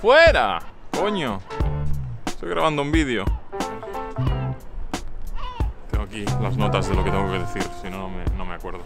¡Fuera! ¡Coño! Estoy grabando un vídeo. Tengo aquí las notas de lo que tengo que decir, si no, no me, acuerdo.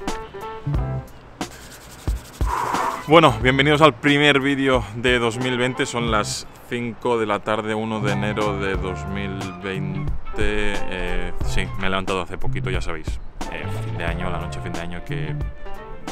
Bueno, bienvenidos al primer vídeo de 2020. Son las 5 de la tarde, 1 de enero de 2020. Eh, sí, me he levantado hace poquito, ya sabéis. Eh, fin de año, la noche fin de año, que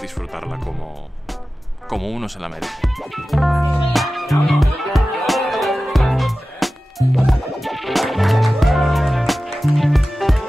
disfrutarla como, como uno se la merece.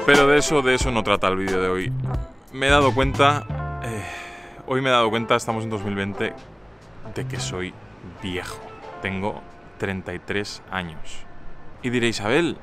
Pero de eso, de eso no trata el vídeo de hoy. Me he dado cuenta, eh, hoy me he dado cuenta, estamos en 2020, de que soy viejo. Tengo 33 años. Y diréis, Abel,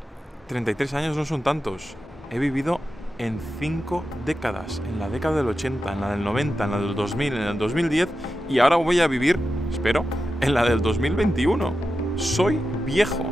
33 años no son tantos. He vivido en 5 décadas, en la década del 80, en la del 90, en la del 2000, en el 2010 y ahora voy a vivir, espero, en la del 2021. Soy viejo.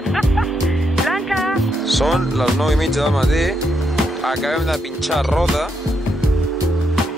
Blanca! Són les 9 i mitja del matí, acabem de pinxar roda.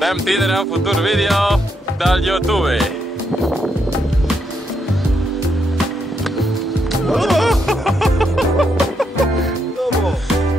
Vam tindre un futur vídeo del YouTube.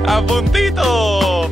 ¡A puntito!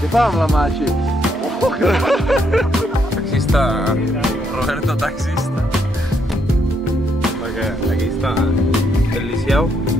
Què fa amb la mà així? Taxista, Roberto taxista. Perquè aquí està el.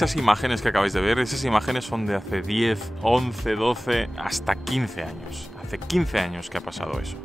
Esas imágenes que acabáis de ver, esas imágenes son de hace 10, 11, 12, hasta 15 años. Hace 15 años que ha pasado eso.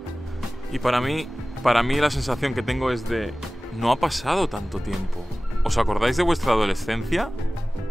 Y para mí, para mí la sensación que tengo es de no ha pasado tanto tiempo. ¿Os acordáis de vuestra adolescencia?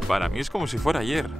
Para mí es como si fuera ayer.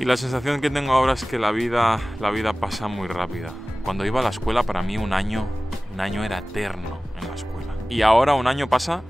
Y la sensación que tengo ahora es que la vida, la vida pasa muy rápida. Cuando iba a la escuela para mí un año, un año era eterno en la escuela. Y ahora un año pasa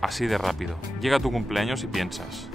así de rápido. Llega tu cumpleaños y piensas,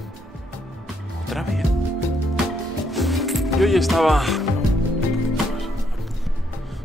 Y hoy estaba.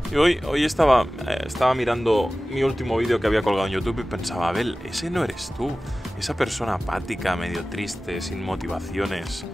Y hoy, hoy estaba, eh, estaba mirando mi último vídeo que había colgado en YouTube y pensaba, Abel, ese no eres tú. Esa persona apática, medio triste, sin motivaciones.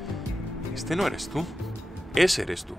Este no eres tú. Ese eres tú.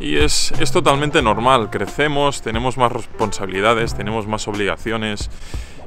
Y es, es totalmente normal, crecemos, tenemos más responsabilidades, tenemos más obligaciones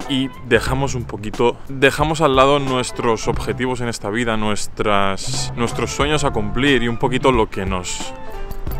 y dejamos un poquito, dejamos al lado nuestros objetivos en esta vida, nuestras, nuestros sueños a cumplir y un poquito lo que nos,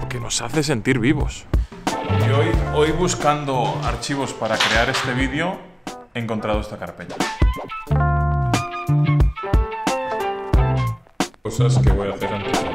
lo que nos hace sentir vivos. Y hoy, hoy buscando archivos para crear este vídeo he encontrado esta carpeta. Cosas que voy a hacer antes de.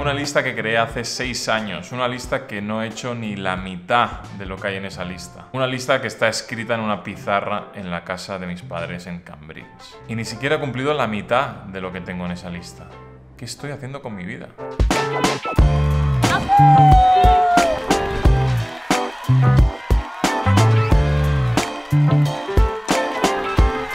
Una lista que creé hace 6 años, una lista que no he hecho ni la mitad de lo que hay en esa lista. Una lista que está escrita en una pizarra en la casa de mis padres en Cambridge. Y ni siquiera he cumplido la mitad de lo que tengo en esa lista. ¿Qué estoy haciendo con mi vida?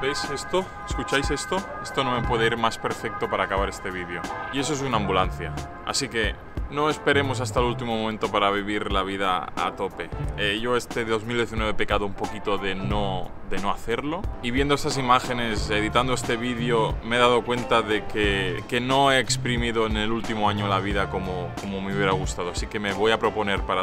¿Veis esto? ¿Escucháis esto? Esto no me puede ir más perfecto para acabar este vídeo. Y eso es una ambulancia. Así que no esperemos hasta el último momento para vivir la vida a tope. Eh, yo este 2019 he pecado un poquito de no, de no hacerlo. Y viendo estas imágenes, editando este vídeo, me he dado cuenta de que, que no he exprimido en el último año la vida como, como me hubiera gustado. Así que me voy a proponer para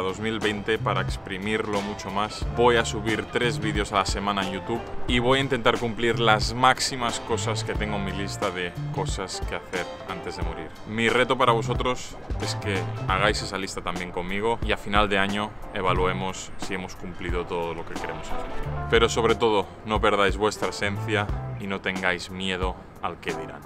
2020, para exprimirlo mucho más, voy a subir tres vídeos a la semana en YouTube y voy a intentar cumplir las máximas cosas que tengo en mi lista de cosas que hacer antes de morir. Mi reto para vosotros es que hagáis esa lista también conmigo y a final de año evaluemos si hemos cumplido todo lo que queremos hacer. Pero sobre todo, no perdáis vuestra esencia y no tengáis miedo al que dirán.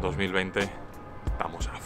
2020, estamos a.